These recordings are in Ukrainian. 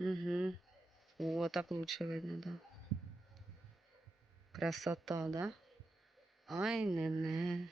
Угу. О, так лучше видно, да. Красота, да? Ай, не-не.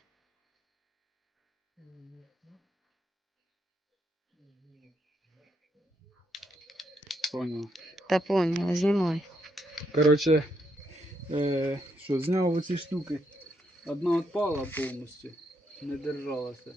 Понял. Та поняла, знімай. Короче, е, що, зняв оці штуки. Одна відпала повністю, не держалася.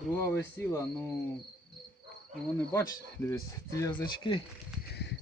Друга висіла, ну вони бачите, дивись, ці язички.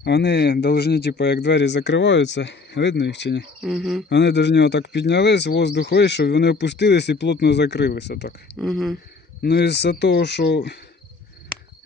Вони повинні, типу, як двері закриваються, видно їх чи ні? Угу. Вони повинні отак піднялись, воздух вийшов, вони опустились і плотно закрилися так. Угу. Ну із-за того, що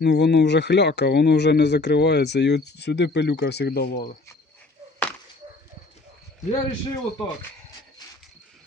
ну, воно вже хляка, воно вже не закривається і от сюди пилюка завжди вала. Я вирішив отак.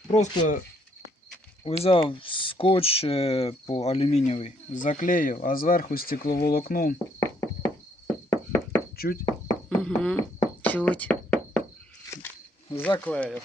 Просто взяв скотч е, по алюмінієвий, заклеїв, а зверху стекловолокном. Чуть Угу. Чуть. заклеїв.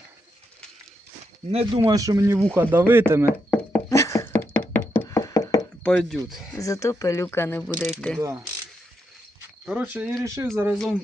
Не думаю, що мені вуха давитиме. Пойдет. Зато пилюка не буде йти. Да. Коротше, і рішив заразом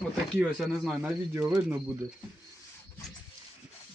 отакі ось, я не знаю, на відео видно буде.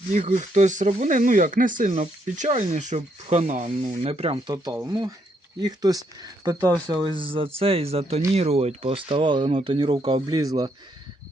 Їх хтось робив, ну як, не сильно печальні, щоб хана, ну не прям тотал. Ну, їх хтось питався ось за це і затонірувати, поставали, ну тоніровка облізла,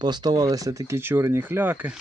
поставалися такі чорні хляки.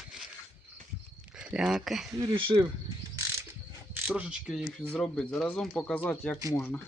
Хляки. І рішив трошечки їх зробити, заразом показати як можна.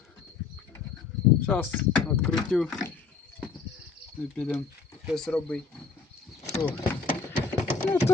Зараз відкрутю і підемо щось робити. О. Ну і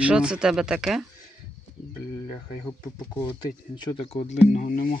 Що це у тебе таке? Бляха, його поколотить, нічого такого длинного нема.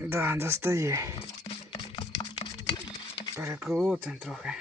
Да, достає. Переколотим трохи.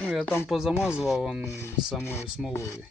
Ну, я там позамазував он самою смолою.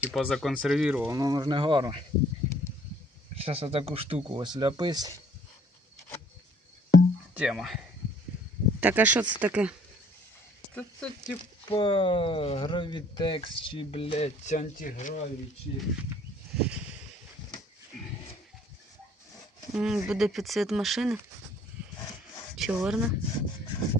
Типа законсервував, ну ж не гарно. Зараз отаку штуку ось ляпис. Тема. Так, а що це таке? Та це типа гравітекс чи, блядь, антигравій чи. М, Буде під цвіт машини. Чорна.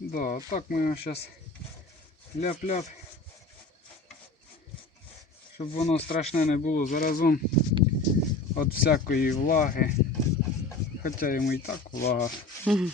Да, так ми його зараз ляп-ляп. Щоб воно страшне не було заразом від всякої влаги. Хоча йому і так влага Мгм.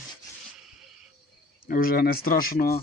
Вже не страшно.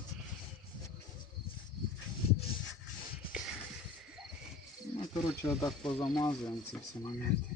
Ну, коротше, отак позамазуємо ці всі моменти.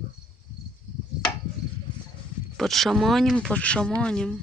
Под шаманем, под шаманем.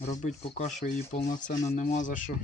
Робити поки що її повноцінно нема за що.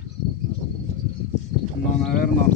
Ну, напевно,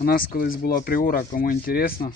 у нас колись була приора, кому інтересно.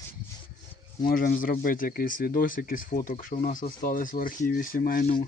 Можемо зробити якийсь відосик із фоток, що у нас остались в архіві сімейному.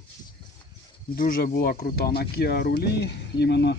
Дуже була крута на Kia рулі, іменно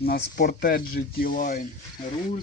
на Sportage GT Line руль.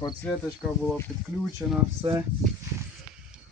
Подсвіточка була підключена, все.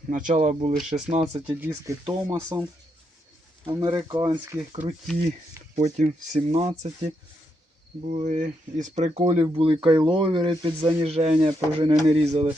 Спочатку були 16 диски Томасом американські, круті, потім 17 були. Із приколів були кайловери під заніження, пружини не різали.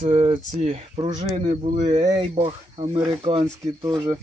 З, ці пружини були Ейбах американські теж.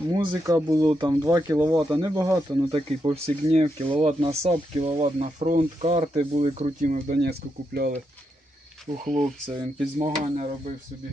Музика було там 2 кВт, небагато, ну такий повсігнєв, кіловат на САП, кіловат на фронт, карти були круті, ми в Донецьку купляли у хлопця. Він під змагання робив собі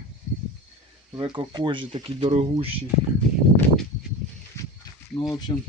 в екокожі такі дорогущі. Ну, в общем,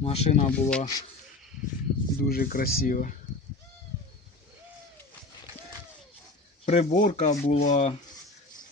машина була дуже красива. Приборка була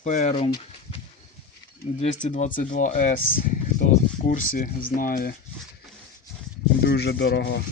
пером 222S. Хто в курсі знає. Дуже дорога.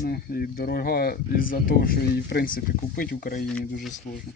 Ну і дорога із-за того, що її в принципі купити в Україні дуже сложно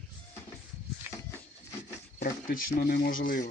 практично неможливо.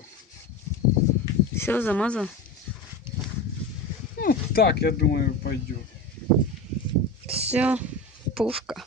Все, замазав? Ну, так, я думаю, пойдет. Все, пушка.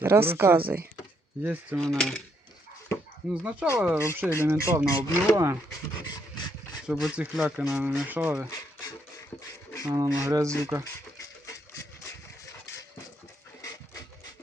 Розказуй. Є у мене Ну, спочатку взагалі елементарно обливаємо, щоб оці хляки нам не мішали. Воно на грязюка.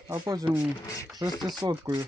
А потім шестисоткою.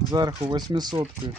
Зверху восьмисоткою.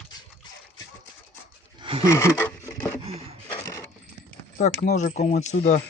Так, ножиком отсюда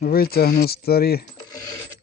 витягну старі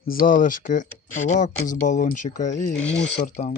залишки лаку з балончика і мусор там.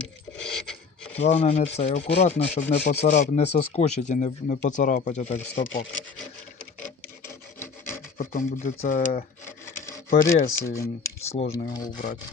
Головне не цей. Акуратно, щоб не поцарап, не соскочить і не, не поцарапати отак стопок. Потім буде це порез і він сложно його убрати.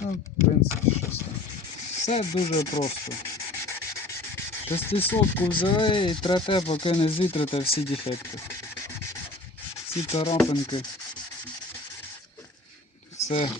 Ну, в принципі, щось там. Все дуже просто. Шестисотку взяли і трете, поки не зітрите всі дефекти. Всі царапинки. Все.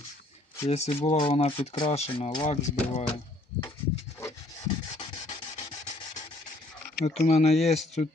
Якщо була вона підкрашена, лак збиває. От у мене є тут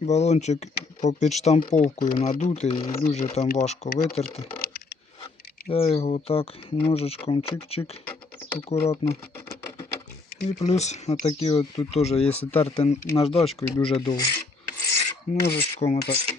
балончик по підштамповкою надутий і дуже там важко витерти. Я його отак ножичком чик-чик акуратно. І плюс отакі от тут теж, якщо терти наждачкою дуже довго. Ножичком отак.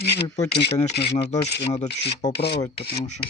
Ну і потім, звісно ж, наждачкою треба чуть поправити, тому що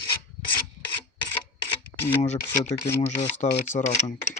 ножик все-таки може оставити царапинки.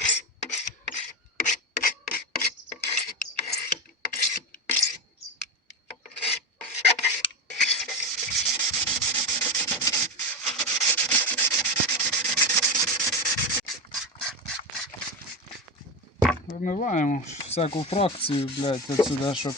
Вимиваємо всяку фракцію, блядь, отсюди, щоб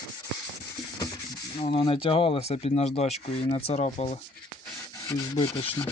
воно не тягалося під наждачкою і не царапало і збиточно.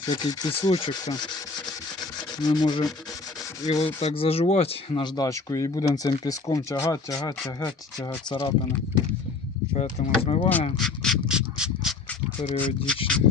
Всякий пісочок там. Ми можемо його так зажувати наждачкою і будемо цим піском тягати, тягати, тягати, тягати царапини. Поэтому змиваємо періодично.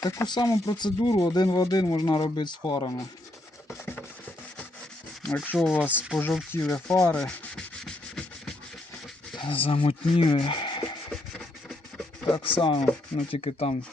Таку саму процедуру один в один можна робити з фарами. Якщо у вас пожовтіли фари, замутніли, так само, ну тільки там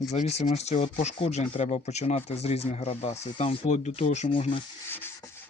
в зависимості від пошкоджень треба починати з різних градацій. Там вплоть до того, що можна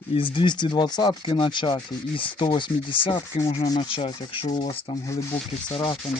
із 220-ки почати, і з 180-ки можна почати, якщо у вас там глибокі царапини.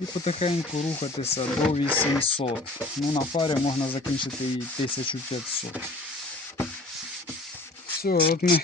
І потихеньку рухатися до 800. Ну, на фарі можна закінчити і 1500. Все, от ми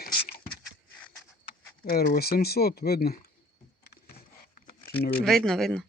R800, видно? Чи не видно? Видно, видно.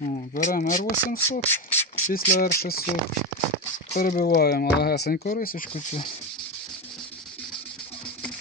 О, беремо R800, після R600. Перебиваємо легесенько рисочку цю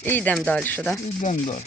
І йдемо далі, так? Да? йдемо далі.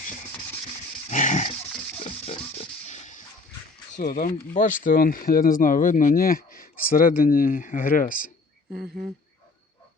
Все, там бачите, он, я не знаю, видно, ні, всередині грязь. Угу.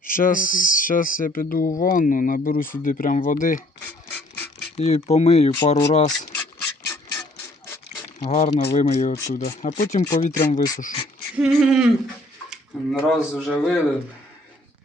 Щас я піду у ванну, наберу сюди прям води і помию пару раз. Гарно вимию оттуда, а потім повітрям висушу. Раз вже вилив,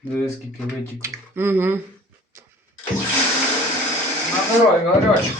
диви скільки витікло. Угу. Набираю гарячу.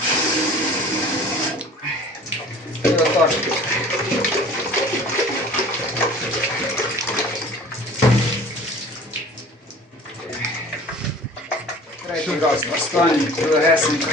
Третій раз останній легесенько.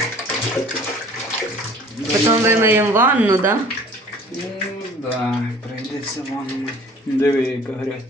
Потім вимиємо ванну, так? Да? Ну да, прийдеться ванну. Диви, яка грязь.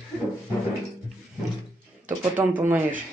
То потім помиєш.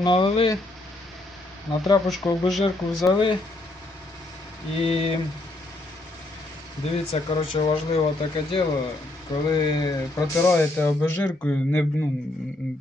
Налили, на тряпочку обезжирку взяли і Дивіться, коротше, важливо таке діло, коли протираєте обезжиркою, не, ну,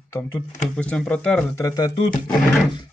там, тут, допустимо, протерли, трете тут,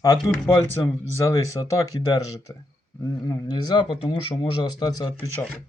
а тут пальцем взялись отак і держите. Ну, нельзя, тому що може остатися відпечаток.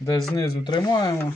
Десь знизу тримаємо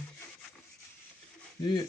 і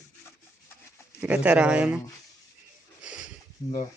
Витираємо. Да.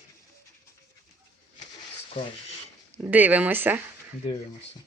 Скажеш. Дивимося. Дивимося.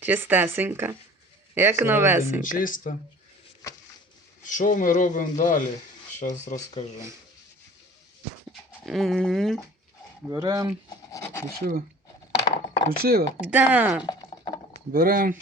Чистесенька. Як Всередині новесенька. Чисто. Що ми робимо далі? Зараз розкажу. М, Беремо. Включила? Включила? Да. Беремо.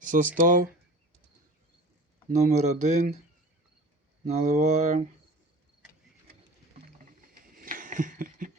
Состав. Номер один. Наливаємо.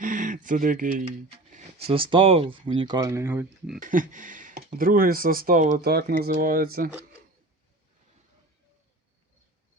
Це такий состав унікальний. Другий состав отак називається.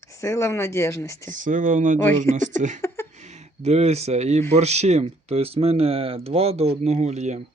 Сила в надіжності. Сила в надіжності. Дивися, і борщим. Тобто ми не 2 до 1 л'ємо,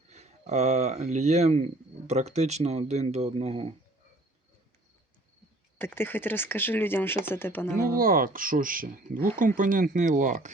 а л'ємо практично один до одного. Так ти хоч розкажи людям, що це ти Ну, лак, що ще? Двокомпонентний лак.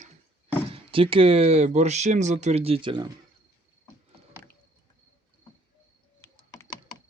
Тільки борщим затвердителем.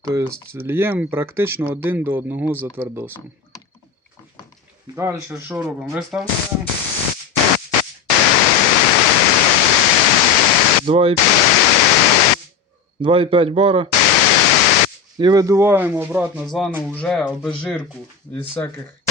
Тобто л'ємо практично один до одного за твердосом. Далі що робимо? Виставляємо. 2,5 бара. І видуваємо обратно заново вже обезжирку із всяких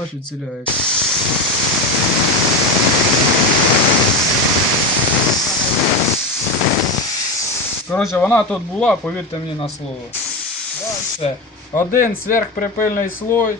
Бачиш, відціляє. Коротше, вона тут була, повірте мені на слово. Дальше. Один сверхприпильний слой.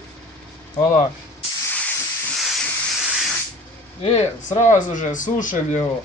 Отак. І сразу же сушимо його.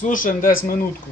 Сушимо десь минутку.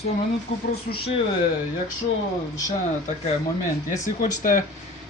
Все, минутку просушили. Якщо ще таке момент, якщо хочете,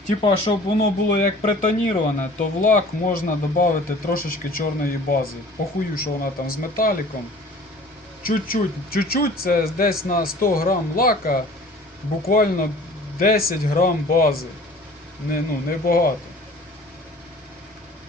типа, щоб воно було як претоніроване, то в лак можна додати трошечки чорної бази. Похую, що вона там з металіком. Чуть-чуть, чуть-чуть, це десь на 100 грам лака, буквально 10 грам бази. Не, ну, не багато.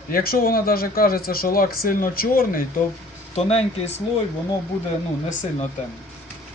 Якщо вона навіть кажеться, що лак сильно чорний, то тоненький слой воно буде ну, не сильно темний.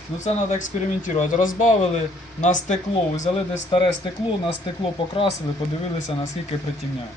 Ну це треба експериментувати. Розбавили на стекло, взяли десь старе стекло, на стекло покрасили, подивилися наскільки притімняє.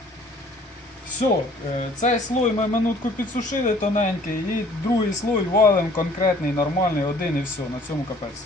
Все, е, цей слой ми минутку підсушили тоненький, і другий слой валимо конкретний, нормальний, один і все, на цьому капець.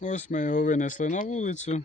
Ось ми його винесли на вулицю.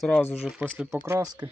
Сразу же після покраски.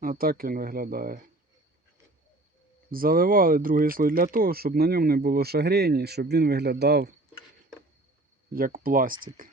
А так він виглядає. Заливали другий слой для того, щоб на ньому не було шагрені, щоб він виглядав як пластик.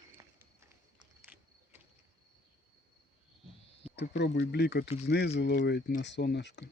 Ти пробуй бліко тут знизу ловить на сонечко.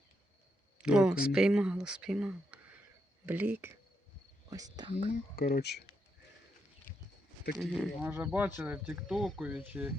О, спіймало, спіймало. Блік. Ось так. Ну, коротше. Такі Мгм. може бачили в Тіктоку чи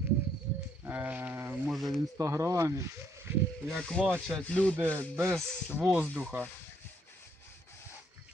може в інстаграмі, як лачать люди без воздуха.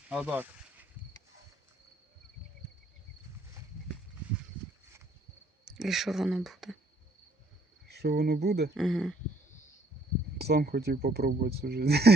А так. І що воно буде? Що воно буде? Угу. Сам хотів попробувати цю жизнь.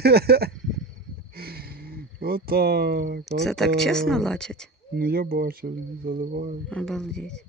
Отак. Це так чесно лачать? Ну я бачив, заливаю. Обалдеть.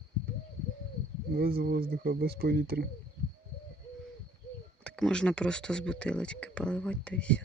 Без воздуха, без повітря. Так можна просто з бутилочки поливати та й все.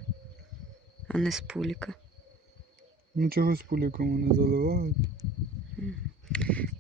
А не з пуліка. Нічого з пуліком не заливають.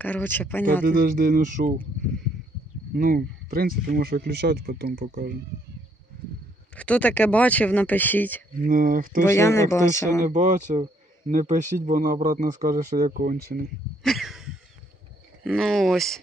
Коротше, Та понятно. підожди, ну шоу. Ну, в принципі, можеш виключати, потім покажу. Хто таке бачив, напишіть. Ну, хто, Бо ще, я не а хто ще не бачив, Не пишіть, бо вона обратно скаже, що я кончений. Ну ось.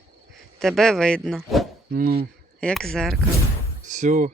Тебе видно, Ну, як зеркало. все.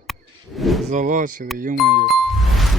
Залачили, ё-моё.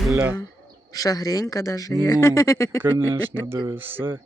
Ля. Да. Шагренька даже є. Ну, конечно, диви, все.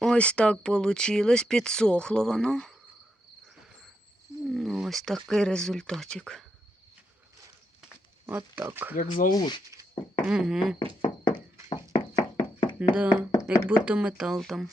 Ось так получилось, підсохло воно. Ну, ось такий результатик. От так. Як завод. Угу. Да, як будто метал там.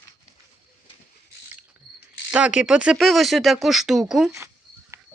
Так, і поцепив ось таку штуку.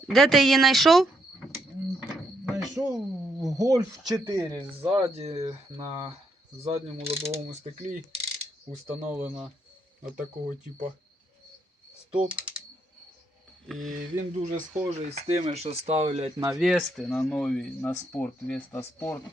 Де ти її знайшов? Знайшов гольф 4 ззаді на задньому лобовому стеклі установлена от такого типу стоп. І він дуже схожий з тими, що ставлять на Вести, на нові, на спорт, Веста Спорт.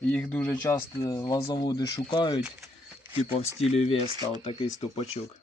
Їх дуже часто вазоводи шукають, типу в стилі Веста, отакий стопачок.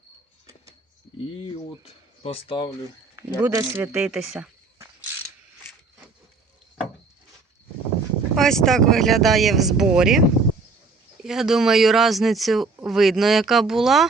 І от поставлю. Буде світитися. Ось так виглядає в зборі. Я думаю, різницю видно, яка була.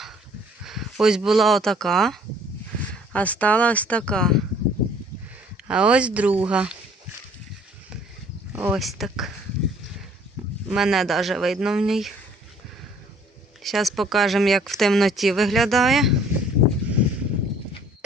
Ось була отака, а стала ось така. А ось друга. Ось так. Мене навіть видно в ній. Зараз покажемо, як в темноті виглядає.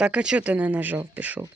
Так, а чого ти не нажав пішов?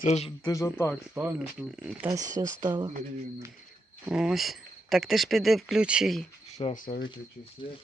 Це ж ти ж отак стане тут Та все стало. рівно. Ось. Так ти ж піди включи. Щас я виключу світ.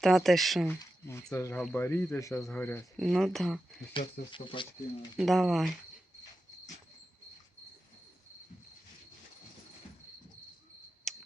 Та ти що? Ну це ж габаріти зараз горять. Ну да. І зараз це стопачки. Давай.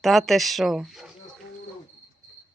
Та ти що?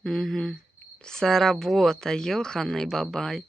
Угу. Все робота, йоханий бабай.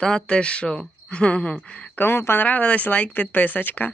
Та ти що? Кому понравилось, лайк, підписочка.